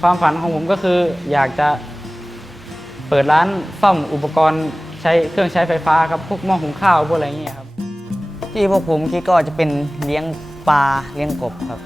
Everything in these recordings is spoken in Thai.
ความฝันของผมก็คืออยากจะเปิดร้านซ่อมอุปกรณ์ใช้เครื่องใช้ไฟฟ้าครับพวกหม้อหุงข้าวพวกอะไรเงี้ยครับ ที่พวกผมคิดก็จะเป็นเลี้ยงปลาเลี้ยงกบครับ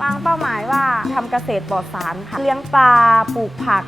วางเป้าหมายว่าทำเกษตรปลอดสารค่ะ เลี้ยงปลาปลูกผัก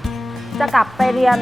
จะกลับไปเรียน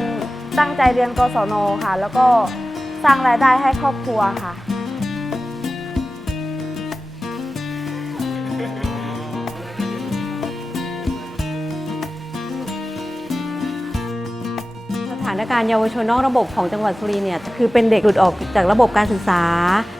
ตั้งใจเรียนกศนค่ะ แล้วก็สร้างรายได้ให้ครอบครัวค่ะานการณ์เยาวชนนอกระบบของจังหวัดสุรินทร์เนี่ยคือเป็นเด็กหลุดออกจากระบบการศึกษา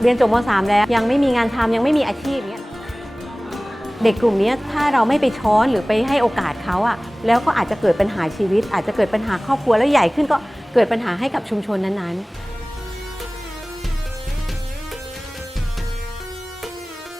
เรียนจบม .3 แล้ว ยังไม่มีงานทำยังไม่มีอาชีพเนี่ยเด็กกลุ่มนี้ถ้าเราไม่ไปช้อนหรือไปให้โอกาสเขาอะแล้วก็อาจจะเกิดปัญหาชีวิต อาจจะเกิดปัญหาครอบครัวแล้วใหญ่ขึ้นก็เกิดปัญหาให้กับชุมชนนั้นๆ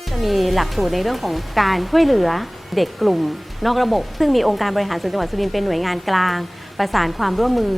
จะมีหลักสูตรในเรื่องของการช่วยเหลือเด็กกลุ่ม นอกระบบ ซึ่งมีองค์การบริหารส่วนจังหวัดสุรินทร์เป็นหน่วยงานกลาง ประสานความร่วมมือ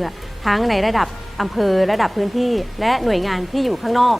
ทั้งในระดับอำเภอระดับพื้นที่และหน่วยงานที่อยู่ข้างนอก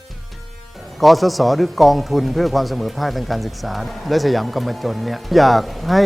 กสศหรือกองทุนเพื่อความเสมอภาคทางการศึกษา และสยามกรรมจนเนี่ยอยากให้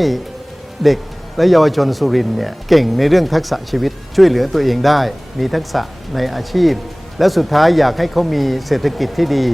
เด็กและเยาวชนสุรินทร์เนี่ยเก่งในเรื่องทักษะชีวิตช่วยเหลือตัวเองได้ มีทักษะในอาชีพ และสุดท้ายอยากให้เขามีเศรษฐกิจที่ดี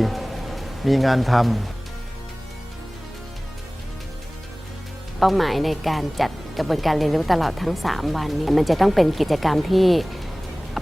มีงานทำเป้าหมายในการจัดกระบวนการเรียนรู้ตลอดทั้ง 3 วันนี้ มันจะต้องเป็นกิจกรรมที่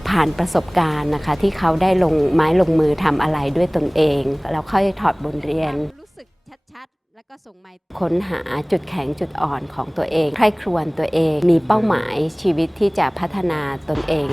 ผ่านประสบการณ์นะคะ ที่เขาได้ลงไม้ลงมือทำอะไรด้วยตนเอง แล้วค่อยถอดบทเรียนรู้สึกชัดๆแล้วก็ส่งไม้ค้นหาจุดแข็งจุดอ่อนของตัวเองใคร่ครวญตัวเองมีเป้าหมายชีวิตที่จะพัฒนาตนเอง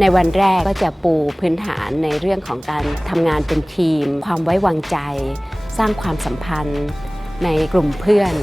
ในวันแรกก็จะปูพื้นฐานในเรื่องของการทำงานเป็นทีม ความไว้วางใจ สร้างความสัมพันธ์ในกลุ่มเพื่อน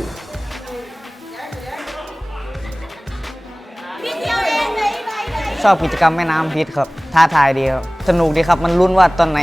ชอบกิจกรรมแม่น้ำพิษครับท้าทายดีครับสนุกดีครับมันลุ้นว่าตอนไหน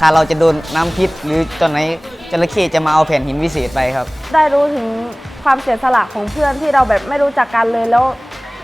ขาเราจะโดนน้ำพิษ หรือตอนไหนจระเข้จะมาเอาแผ่นหินวิเศษไปครับ ได้รู้ถึงความเสียสละของเพื่อนที่เราแบบไม่รู้จักกันเลยแล้ว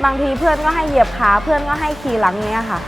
บางทีเพื่อนก็ให้เหยียบขาเพื่อนก็ให้ขี่หลังเนี้ยค่ะ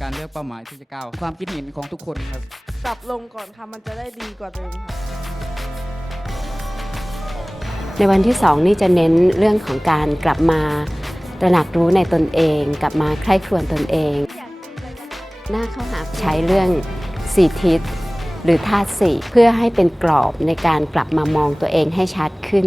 การเลือกเป้าหมายที่จะก้าวความคิดเห็นของทุกคนครับ ปรับลงก่อนค่ะมันจะได้ดีกว่าเดิมค่ะ ในวันที่สองนี่จะเน้นเรื่องของการกลับมาตระหนักรู้ในตนเอง กลับมาใคร่ครวญตนเอง หน้าเข้าหาใช้เรื่องสี่ทิศหรือธาตุสี่เพื่อให้เป็นกรอบในการกลับมามองตัวเองให้ชัดขึ้น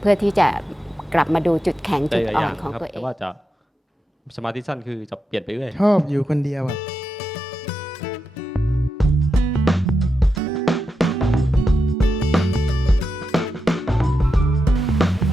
เพื่อที่จะกลับมาดูจุดแข็งได้จุดหลายอ่ออนย่างของครับตัวเอแต่งว่าจะสมาธิสั้นคือจะเปลี่ยนไปเรื่อยชอบอยู่คนเดียวอะ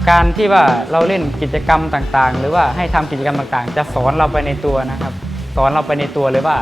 การที่ว่าเราเล่นกิจกรรมต่างๆ หรือว่าให้ทำกิจกรรมต่างๆ จะสอนเราไปในตัวนะครับ สอนเราไปในตัวเลยว่า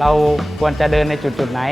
เราควรจะเดินในจุดๆไหน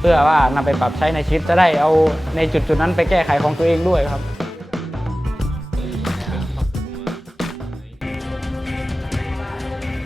เพื่อว่านำไปปรับใช้ในชีวิตจะได้เอาในจุดๆนั้นไปแก้ไขของตัวเองด้วยครับ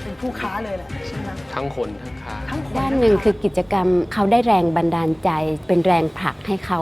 เป็นผู้ค้าเลยแหละใช่ไหมทั้งคนทั้งค้าทั้งคนด้านหนึ่งคือกิจกรรมเขาได้แรงบันดาลใจ เป็นแรงผลักให้เขา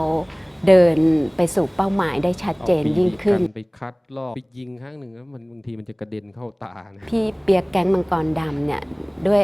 เดินไปสู่เป้าหมายได้ชัดเจนยิ่งขึ้น ไปคัดลอกไปยิงครั้งหนึ่งแล้วมันบางทีมันจะกระเด็นเข้าตานะพี่เปียกแก๊งมังกรดำเนี่ยด้วย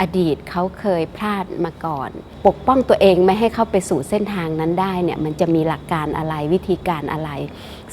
อดีตเขาเคยพลาดมาก่อน ปกป้องตัวเองไม่ให้เข้าไปสู่เส้นทางนั้นได้เนี่ยมันจะมีหลักการอะไรวิธีการอะไร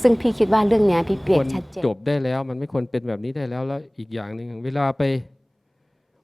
ซึ่งพี่คิดว่าเรื่องเนี้ยพี่เปียคกวรชัดเจน จบได้แล้วมันไม่ควรเป็นแบบนี้ได้แล้วแล้วอีกอย่างหนึ่งเวลาไป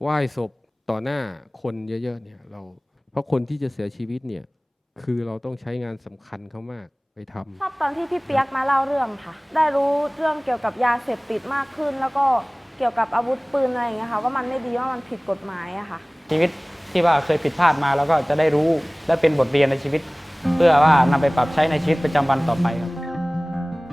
ไหว้ศพต่อหน้าคนเยอะๆเนี่ยเราเพราะคนที่จะเสียชีวิตเนี่ย คือเราต้องใช้งานสำคัญเขามากไปทำ ชอบตอนที่พี่เปียกมาเล่าเรื่องค่ะ ได้รู้เรื่องเกี่ยวกับยาเสพติดมากขึ้น แล้วก็เกี่ยวกับอาวุธปืนอะไรอย่างเงี้ยค่ะว่ามันไม่ดีว่ามันผิดกฎหมายอะค่ะ ชีวิตที่ว่าเคยผิดพลาดมาแล้วก็จะได้รู้และเป็นบทเรียนในชีวิต เพื่อว่านำไปปรับใช้ในชีวิตประจำวันต่อไปครับ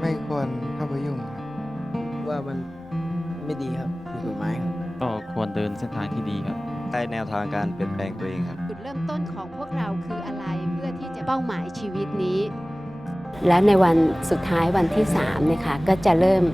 ไม่ควรเข้าไปยุ่งครับ ว่ามันไม่ดีครับผิดกฎหมายครับ ก็ควรเดินเส้นทางที่ดีครับ ใต้แนวทางการเปลี่ยนแปลงตัวเองครับ จุดเริ่มต้นของพวกเราคืออะไรเพื่อที่จะเป้าหมายชีวิตนี้ และในวันสุดท้ายวันที่3เนี่ยค่ะก็จะเริ่ม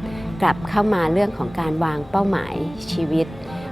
กลับเข้ามาเรื่องของการวางเป้าหมายชีวิต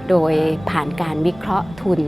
โดยผ่านการวิเคราะห์ทุน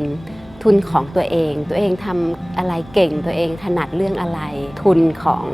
ทุนของตัวเอง ตัวเองทำอะไรเก่งตัวเองถนัดเรื่องอะไร ทุนของ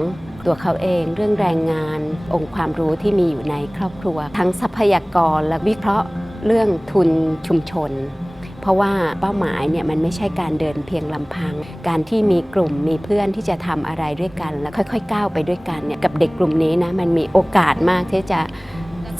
ตัวเขาเองเรื่องแรงงานองค์ความรู้ที่มีอยู่ในครอบครัว ทั้งทรัพยากรและวิเคราะห์เรื่องทุนชุมชนพอ ราะว่าเป้าหมายเนี่ยมันไม่ใช่การเดินเพียงลำพัง การที่มีกลุ่มมีเพื่อนที่จะทำอะไรด้วยกัน แล้วค่อยๆก้าวไปด้วยกันเนี่ยกับเด็กกลุ่มนี้นะมันมีโอกาสมากที่จะ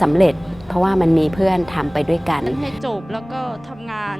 สำเร็จ เพราะว่ามันมีเพื่อนทำไปด้วยกันให้จบแล้วก็ทำงาน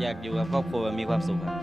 อยากอยู่กับครอบครัวมีความสุขครับ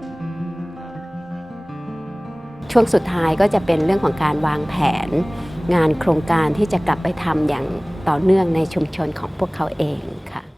ช่วงสุดท้ายก็จะเป็นเรื่องของการวางแผน งานโครงการที่จะกลับไปทำอย่างต่อเนื่องในชุมชนของพวกเขาเองค่ะ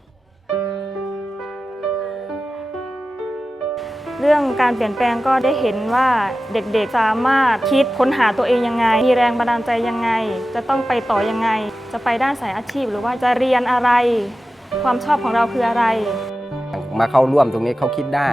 เรื่องการเปลี่ยนแปลงก็ได้เห็นว่าเด็กๆสามารถคิดค้นหาตัวเองยังไง มีแรงบันดาลใจยังไง จะต้องไปต่อยังไง จะไปด้านสายอาชีพ หรือว่าจะเรียนอะไร ความชอบของเราคืออะไร มาเข้าร่วมตรงนี้เขาคิดได้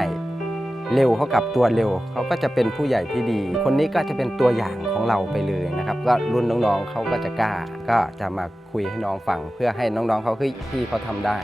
เร็วเขากลับตัวเร็วเขาก็จะเป็นผู้ใหญ่ที่ดี คนนี้ก็จะเป็นตัวอย่างของเราไปเลยนะครับ ก็รุ่นน้องๆเขาก็จะกล้า ก็จะมาคุยให้น้องฟังเพื่อให้น้องๆเขาคือที่เขาทำได้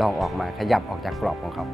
ลองออกมาขยับออกจากกรอบของเขา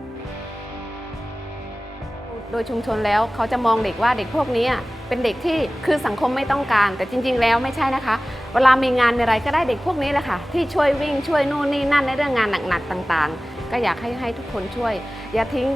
โดยชุมชนแล้วเขาจะมองเด็กว่าเด็กพวกนี้เป็นเด็กที่คือสังคมไม่ต้องการ แต่จริง ๆ แล้วไม่ใช่นะคะ เวลามีงานอะไรก็ได้เด็กพวกนี้แหละค่ะ ที่ช่วยวิ่งช่วยนู่นนี่นั่นในเรื่องงานหนักๆต่างๆ ก็อยากให้ให้ทุกคนช่วย อย่าทิ้ง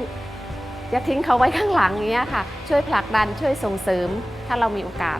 อย่าทิ้งเขาไว้ข้างหลังอย่างเงี้ยค่ะ ช่วยผลักดันช่วยส่งเสริม ถ้าเรามีโอกาส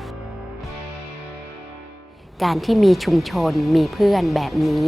การที่มีชุมชนมีเพื่อนแบบนี้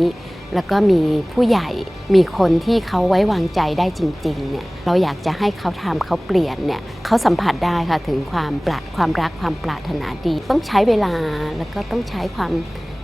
แล้วก็มีผู้ใหญ่มีคนที่เขาไว้วางใจได้จริงๆเนี่ยเราอยากจะให้เขาทำเขาเปลี่ยนเนี่ยเขาสัมผัสได้ค่ะถึงความปรารความรักความปรารถนาดี ต้องใช้เวลาแล้วก็ต้องใช้ความ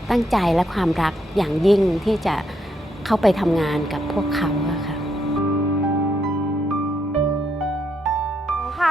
ตั้งใจและความรักอย่างยิ่งที่จะเข้าไปทำงานกับพวกเขาค่ะ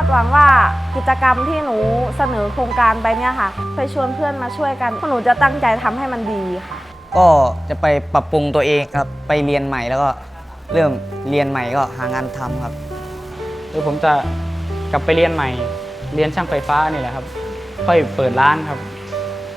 ดหวังว่ากิจกรรมที่หนูเสนอโครงการไปเนี่ยค่ะ ไปชวนเพื่อนมาช่วยกันพวกหนูจะตั้งใจทำให้มันดีค่ะ ก็จะไปปรับปรุงตัวเองครับ ไปเรียนใหม่แล้วก็เริ่มเรียนใหม่ก็หางานทำครับคือผมจะกลับไปเรียนใหม่ เรียนช่างไฟฟ้านี่แหละครับ ค่อยเปิดร้านครับ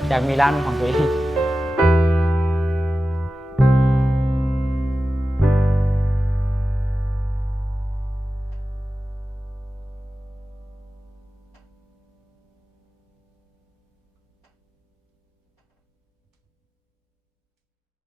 อยากมีร้านเป็นของตัวเอง